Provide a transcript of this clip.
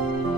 Bye.